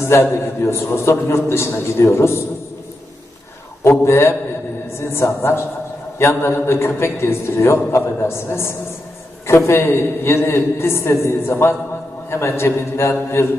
Sizler de gidiyorsunuzdur. Yurt dışına gidiyoruz. O beğenmediğiniz insanlar yanlarında köpek gezdiriyor, affedersiniz. Köpeği yeri pislediği zaman hemen cebinden bir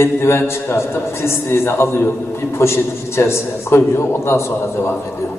eldiven çıkartıp pisliğini alıyor, bir poşetin içerisine koyuyor, ondan sonra devam ediyor.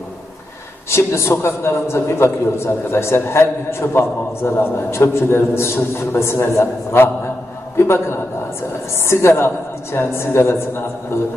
Şimdi sokaklarımıza bir bakıyoruz arkadaşlar. Her gün çöp almamıza rağmen, çöpçülerimiz sürtürmesine rağmen bir bakın Allah'a. Sigara içen sigarasını attı,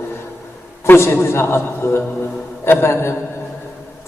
poşetine attı, efendim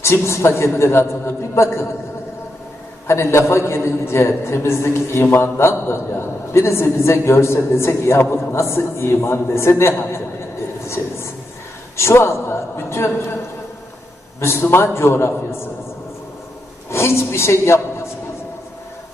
cips paketleri atıldı. Bir bakın. Hani lafa gelince temizlik imandandır ya. Birisi bize görse dese ki ya bu nasıl iman dese ne hak edeceğiz? Şu anda bütün Müslüman coğrafyası hiçbir şey yapmıyor.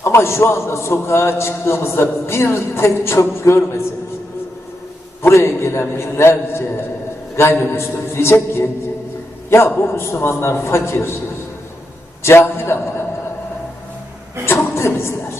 Ama şu anda sokağa çıktığımızda bir tek çöp görmesek buraya gelen binlerce gayrimüslim diyecek ki ya bu Müslümanlar fakir, cahil ama çok temizler.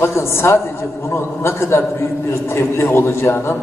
Bakın sadece bunun ne kadar büyük bir tebliğ olacağının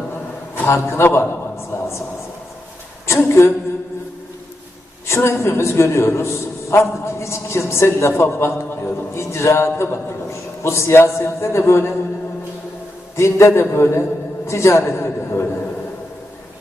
farkına varmamız lazım. Çünkü şunu hepimiz görüyoruz. Artık hiç kimse lafa bakmıyor. icraata bakıyor. Bu siyasette de böyle, dinde de böyle, ticarette de böyle.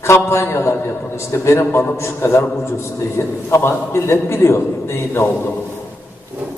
Kampanyalar yapın. İşte benim malım şu kadar ucuz değil. Ama millet biliyor neyin ne olduğunu.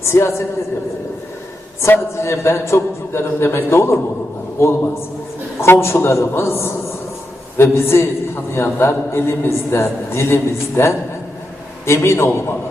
Siyasette de böyle. Sadece ben çok yüklerim demekle olur mu bunlar? Olmaz. Komşularımız ve bizi tanıyanlar elimizden, dilimizden emin olmalı.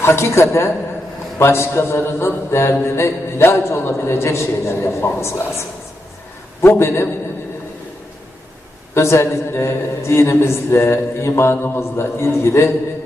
Hakikaten başkalarının derdine ilaç olabilecek şeyler yapmamız lazım. Bu benim özellikle dinimizle, imanımızla ilgili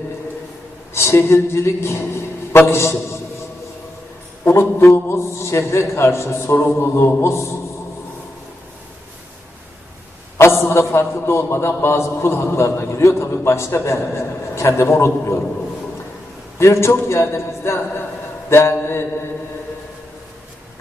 şehircilik bakışım. Unuttuğumuz şehre karşı sorumluluğumuz aslında farkında olmadan bazı kul haklarına giriyor. Tabii başta ben kendimi unutmuyorum. Birçok yerde bizden değerli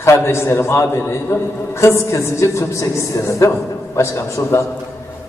kardeşlerim, ağabeylerim kız kesici tümsek istenir değil mi? Başkanım şuradan.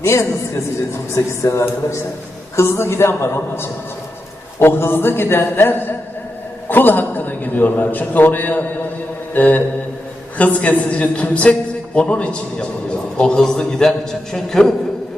Niye hız kesici tümsek istenir arkadaşlar? Hızlı giden var onun için. O hızlı gidenler kul hakkına giriyorlar. Çünkü oraya e, hız kesici tümsek onun için yapılıyor. O hızlı giden için. Çünkü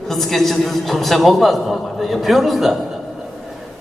hız kesici tümsek olmaz normalde. Yapıyoruz da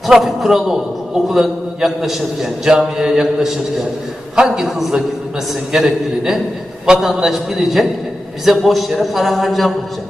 trafik kuralı olur. Okula yaklaşırken, camiye yaklaşırken hangi hızla gitmesi gerektiğini vatandaş bilecek, bize boş yere para harcamayacak.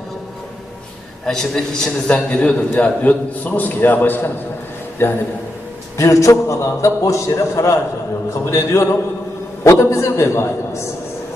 Yani şimdi içinizden geliyordur ya diyorsunuz ki ya başkanım yani birçok alanda boş yere para harcanıyor. Kabul ediyorum. O da bizim vebalimiz.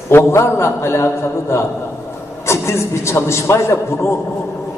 Onlarla alakalı da titiz bir çalışmayla bunu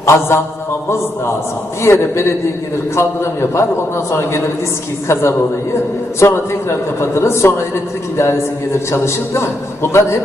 azaltmamız lazım. Bir yere belediye gelir kaldırım yapar, ondan sonra gelir iski kazar orayı, sonra tekrar kapatırız, sonra elektrik idaresi gelir çalışır değil mi? Bunlar hep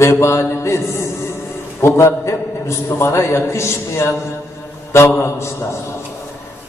vebalimiz. Bunlar hep Müslümana yakışmayan davranışlar.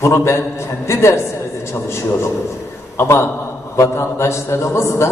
Bunu ben kendi dersime de çalışıyorum. Ama vatandaşlarımız da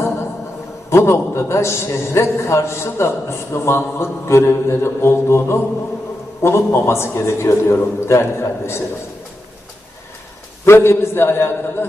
bu noktada şehre karşı da Müslümanlık görevleri olduğunu unutmaması gerekiyor diyorum değerli kardeşlerim. Bölgemizle alakalı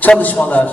çalışmalar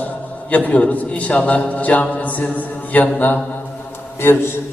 yapıyoruz. İnşallah camimizin yanına bir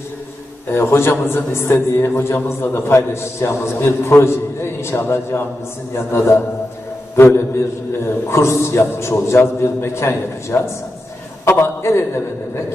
e, hocamızın istediği, hocamızla da paylaşacağımız bir projeyle inşallah camimizin yanına da böyle bir e, kurs yapmış olacağız, bir mekan yapacağız. Ama el ele vererek,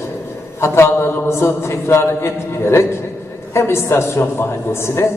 hatalarımızı tekrar etmeyerek hem istasyon mahallesini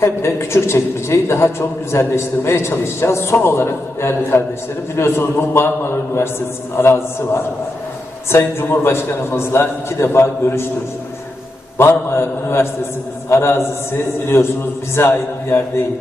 hem de küçük çekmeceyi daha çok güzelleştirmeye çalışacağız. Son olarak değerli kardeşlerim biliyorsunuz bu Marmara Üniversitesi'nin arazisi var. Sayın Cumhurbaşkanımızla iki defa görüştük. Marmara Üniversitesi'nin arazisi biliyorsunuz bize ait bir yer değil.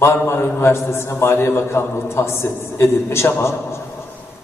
Marmara Üniversitesi'ne Maliye Bakanlığı tahsis edilmiş ama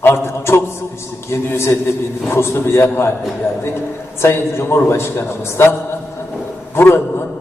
artık çok sıkıştık. 750 bin nüfuslu bir yer haline geldik. Sayın Cumhurbaşkanımızdan buranın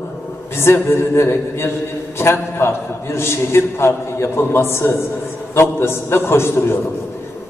bize verilerek bir kent parkı, bir şehir parkı yapılması noktasında koşturuyorum.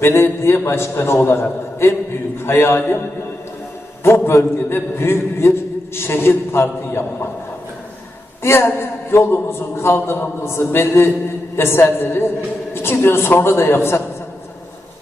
Belediye başkanı olarak en büyük hayalim bu bölgede büyük bir şehir parkı yapmak. Diğer yolumuzun kaldırımımızı belli eserleri iki gün sonra da yapsak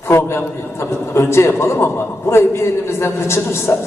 problem değil. Tabii önce yapalım ama burayı bir elimizden kaçırırsak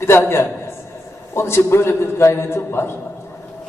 bir daha gelmeyiz. Onun için böyle bir gayretim var.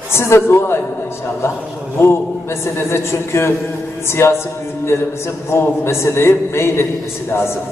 Siz de dua edin inşallah. Bu meselede çünkü siyasi büyüklerimizin bu meseleyi mail etmesi lazım.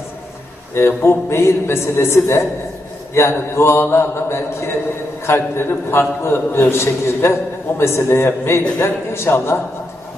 Ee, bu mail meselesi de yani dualarla belki kalpleri farklı bir şekilde bu meseleye meyleder. İnşallah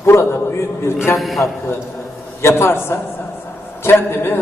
burada büyük bir kent parkı yaparsak kendimi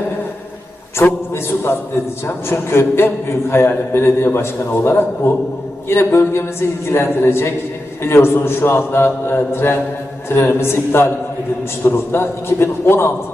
çok mesut addedeceğim. Çünkü en büyük hayalim belediye başkanı olarak bu. Yine bölgemizi ilgilendirecek. Biliyorsunuz şu anda e, tren trenimiz iptal edilmiş durumda. 2016'nın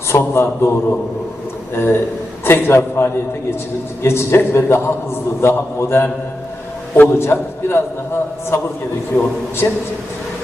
sonuna doğru e, tekrar faaliyete geçirecek, geçecek ve daha hızlı, daha modern olacak. Biraz daha sabır gerekiyor onun için.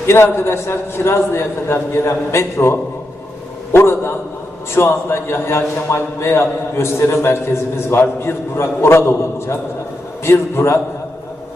Yine arkadaşlar Kirazlı'ya kadar gelen metro Oradan şu anda Yahya Kemal Beyat gösteri merkezimiz var. Bir durak orada olacak. Bir durak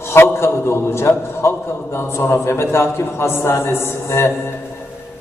Halkalı'da olacak. Halkalı'dan sonra Mehmet Akif Hastanesi'ne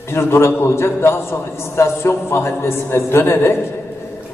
bir durak olacak. Daha sonra istasyon mahallesine dönerek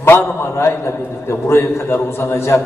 Marmaray'la birlikte buraya kadar uzanacak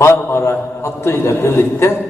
Marmara hattıyla birlikte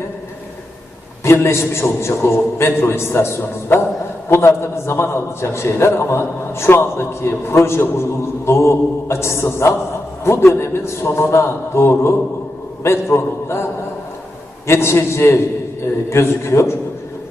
birleşmiş olacak o metro istasyonunda. Bunlar tabii zaman alacak şeyler ama şu andaki proje uygunluğu açısından bu dönemin sonuna doğru metronun da yetişeceği e, gözüküyor.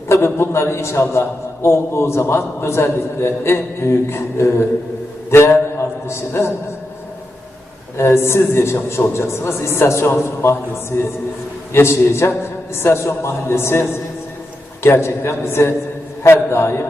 Tabii bunlar inşallah olduğu zaman özellikle en büyük e, değer artışını e, siz yaşamış olacaksınız. İstasyon mahallesi yaşayacak. İstasyon mahallesi gerçekten bize her daim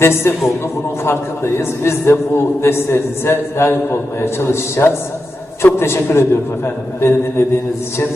destek oldu. Bunun farkındayız. Biz de bu desteğinize layık olmaya çalışacağız. Çok teşekkür ediyorum efendim. Beni dinlediğiniz için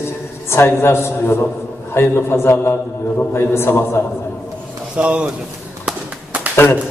saygılar sunuyorum. Hayırlı pazarlar diliyorum. Hayırlı sabahlar diliyorum. Sağ olun hocam. Evet.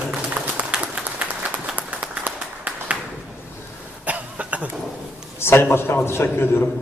Sayın Başkan'a teşekkür ediyorum.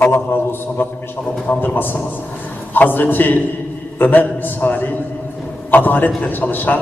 Allah razı olsun. Rabbim inşallah utandırmasın. Hazreti Ömer misali adaletle çalışan,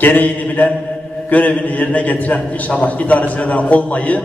gereğini bilen, görevini yerine getiren inşallah idarecilerden olmayı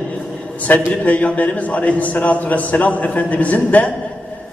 sevgili Peygamberimiz Aleyhisselatü Vesselam Efendimizin de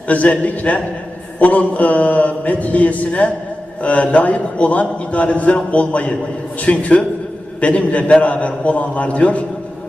özellikle onun e, methiyesine e, layık olan idareciler olmayı. Çünkü benimle beraber olanlar diyor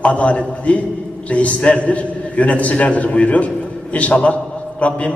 adaletli reislerdir, yöneticilerdir buyuruyor. İnşallah Rabbim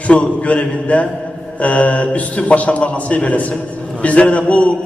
şu görevinde e, üstün başarılar nasip eylesin. Bizlere de bu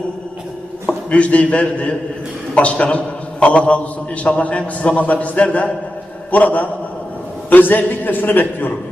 müjdeyi verdi başkanım. Allah razı olsun. İnşallah en kısa zamanda bizler de burada özellikle şunu bekliyorum.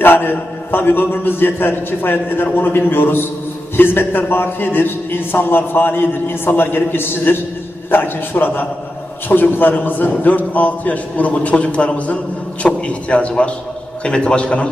Yani tabii ömrümüz yeter, kifayet eder onu bilmiyoruz. Hizmetler bakidir, insanlar fanidir, insanlar gelip geçicidir. Lakin şurada çocuklarımızın 4-6 yaş grubu çocuklarımızın çok ihtiyacı var kıymetli başkanım.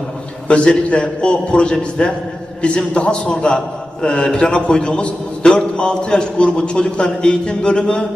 Özellikle o projemizde bizim daha sonra e, plana koyduğumuz 4-6 yaş grubu çocukların eğitim bölümü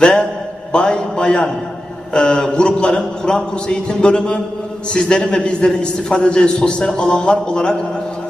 ve bay bayan e, grupların Kur'an kursu eğitim bölümü sizlerin ve bizlerin istifade edeceği sosyal alanlar olarak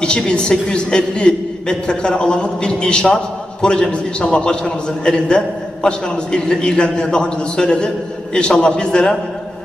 2850 metrekare alanlık bir inşaat projemiz inşallah başkanımızın elinde. Başkanımız ilgilendiğini daha önce de söyledi. İnşallah bizlere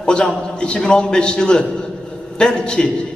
hocam 2015 yılı belki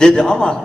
dedi ama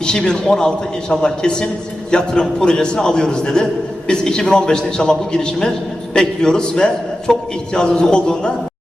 2016 inşallah kesin yatırım projesini alıyoruz dedi. Biz 2015'te inşallah bu girişimi bekliyoruz ve çok ihtiyacımız olduğunda